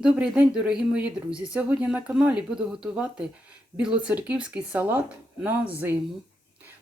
Добрий день, дорогі мої друзі! Сьогодні на каналі буду готувати білоцерківський салат на зиму.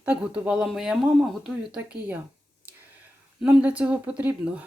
Так готувала моя мама, готую так і я. Нам для цього потрібно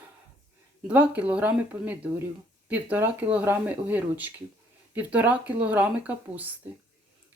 2 кг помідорів, 1,5 кг огірочків, 1,5 кг капусти,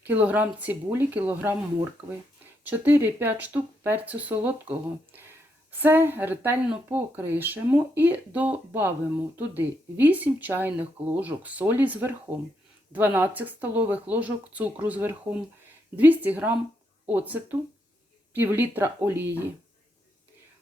кілограм цибулі, кілограм моркви, 4-5 штук перцю солодкого. Все ретельно покришимо і додамо туди 8 чайних ложок солі з верхом, 12 столових ложок цукру з верхом, 200 г оцету, пів літра олії.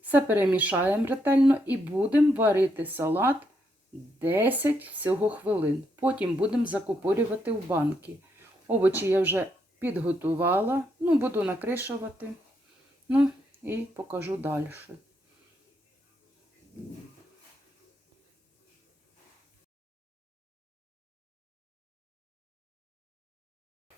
Все перемішаємо ретельно і будемо варити салат 10 всього хвилин. Потім будемо закупорювати в банки. Овочі я вже підготувала, ну, буду накришувати. Ну, і покажу далі.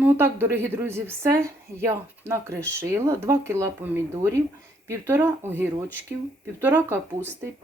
Ну, так, дорогі друзі, все я накришила. 2 кг помідорів, 1,5 огірочків, 1,5 капусти,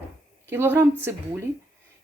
кілограм цибулі,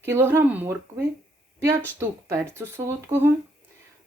кілограм моркви, 5 штук перцю солодкого.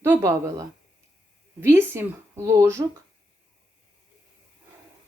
Добавила 8 ложок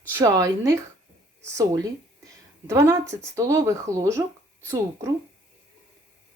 чайних солі, 12 столових ложок цукру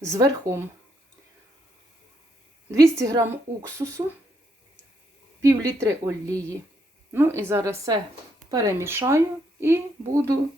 з верхом, 200 грам уксусу, пів літри олії. Ну і зараз все перемішаю і буду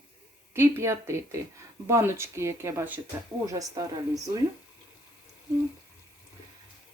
кип'ятити. Баночки, як я бачите, уже стерилізую.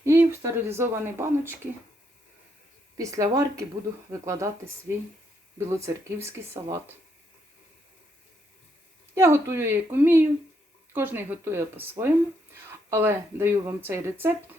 І в стерилізовані баночки після варки буду викладати свій білоцерківський салат. Я готую, як умію, кожен готує по-своєму, але даю вам цей рецепт,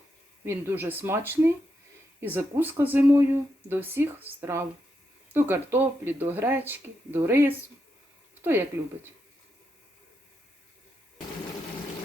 він дуже смачний. І закуска зимою до всіх страв. До картоплі, до гречки, до рису. Хто як любить.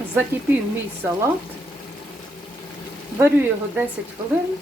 Закипів мій салат. Варю його 10 хвилин,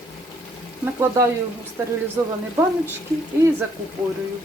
накладаю у стерилізовані баночки і закупорюю.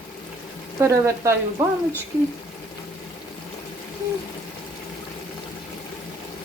Перевертаю баночки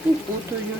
і укутую.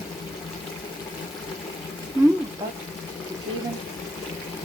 Так,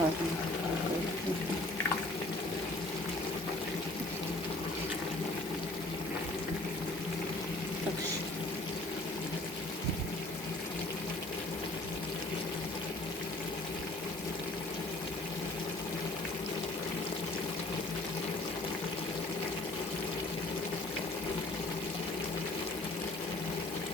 হয়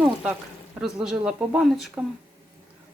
Ну, так, розложила по баночкам,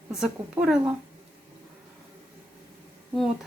закупорила. От,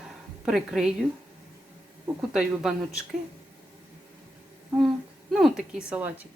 прикрию, укутаю баночки. Ну, такий салатик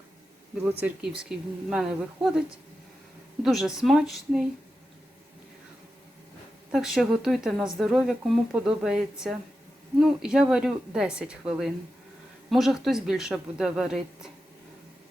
білоцерківський в мене виходить. Дуже смачний. Так що готуйте на здоров'я, кому подобається. Ну, я варю 10 хвилин. Може, хтось більше буде варити.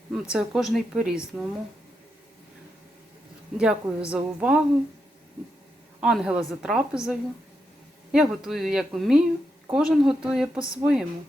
Ну, Це кожний по-різному. Дякую за увагу. Ангела за трапезою. Я готую, як умію. Кожен готує по-своєму.